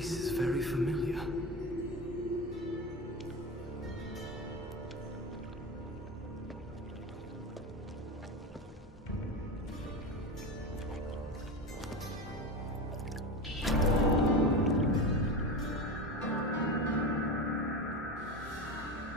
place is very familiar.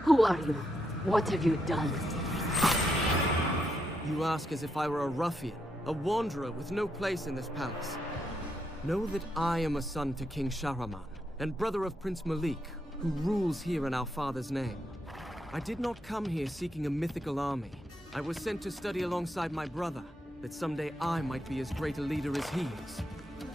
Who are you? What have you done? You ask as if I were a ruffian, a wanderer with no place in this palace. Know that I am a son to King Shahraman, and brother of Prince Malik, who rules here in our father's name. I did not come here seeking a mythical army. I was sent to study alongside my brother, that someday I might be as great a leader as he is.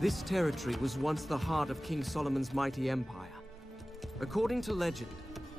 This territory was once the heart of King Solomon's mighty empire. According to legend,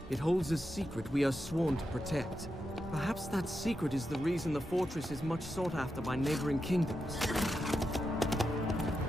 it holds a secret we are sworn to protect. Perhaps that secret is the reason the fortress is much sought after by neighboring kingdoms.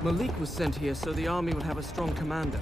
Malik was sent here so the army would have a strong commander,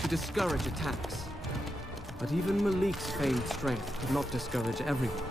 to discourage attacks. But even Malik's famed strength could not discourage everyone.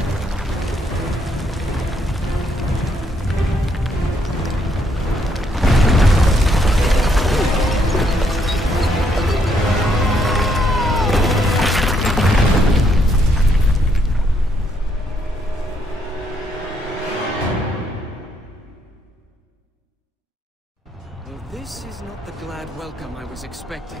Expecting.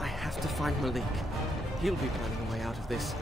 I have to find Malik. He'll be planning a way out of this.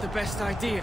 The best idea.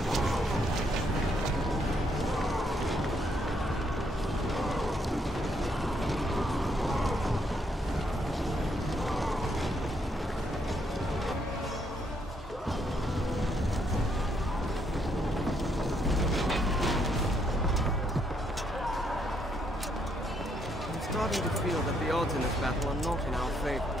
Starting to feel that the odds in this battle are not in our favor.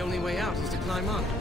Only way out is to climb up.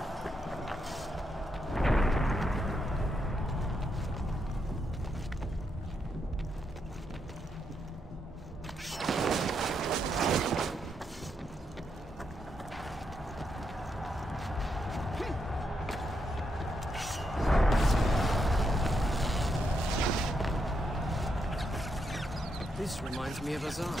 This reminds me of Azad.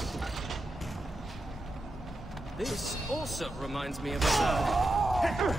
This also reminds me of Azad.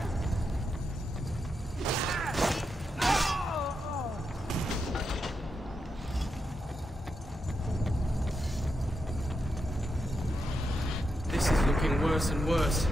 This is looking worse and worse.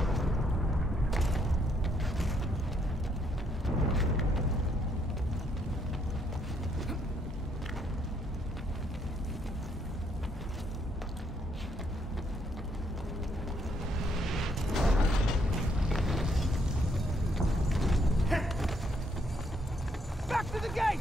Back to the gate!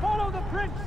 Follow the prince!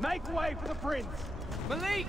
Make way for the prince! Malik!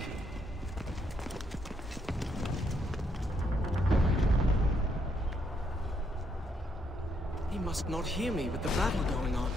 He must not hear me with the battle going on.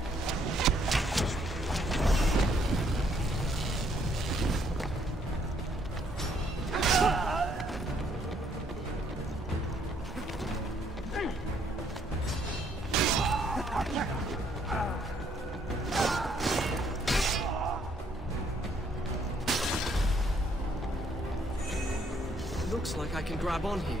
I can grab on here.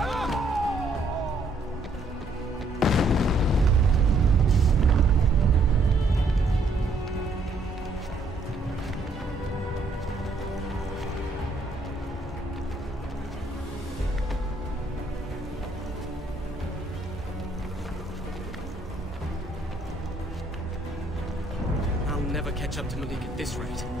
Up to Malik at this rate.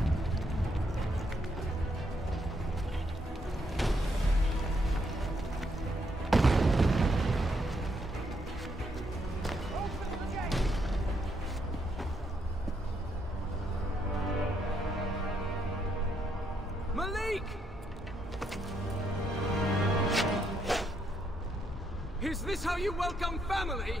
Is this how you welcome family?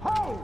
Ho!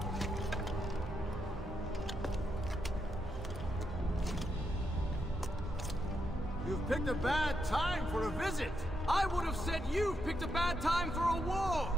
You've picked a bad time for a visit. I would have said you've picked a bad time for a war!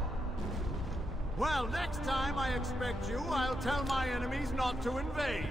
Well, next time I expect you, I'll tell my enemies not to invade.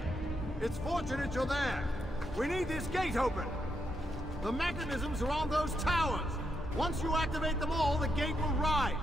It's fortunate you're there. We need this gate open. The mechanisms are on those towers. Once you activate them all, the gate will rise.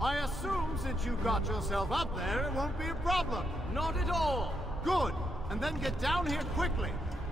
I assume since you got yourself up there, it won't be a problem. Not at all! Good. And then get down here quickly.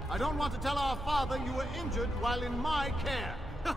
I don't want to tell our father you were injured while in my care.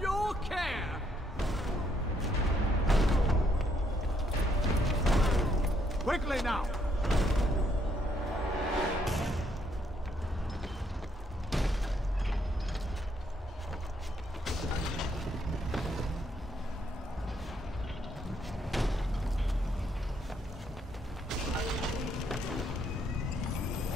Your care! Quickly now!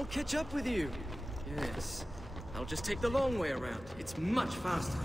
I'll catch up with you. Yes. I'll just take the long way around. It's much faster.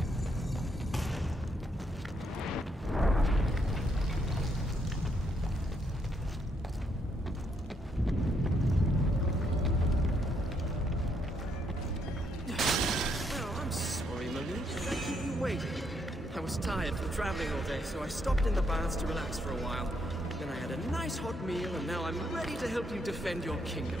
Tired from traveling all day, so I stopped in the baths to relax for a while. Then I had a nice hot meal, and now I'm ready to help you defend your kingdom.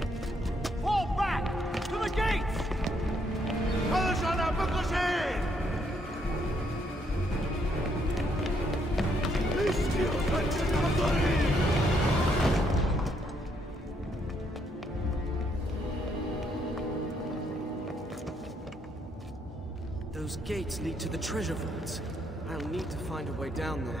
Those gates lead to the treasure vaults. I'll need to find a way down there.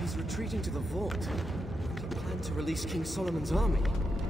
He's retreating to the vault. He planned to release King Solomon's army.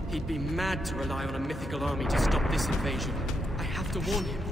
He'd be mad to rely on a mythical army to stop this invasion. I have to warn him.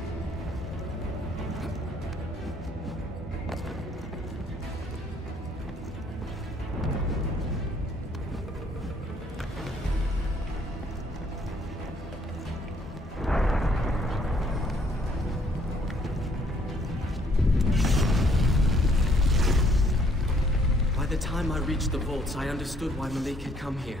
Time I reached the vaults, I understood why Malik had come here.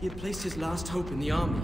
He had placed his last hope in the army.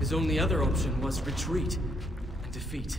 His only other option was retreat and defeat.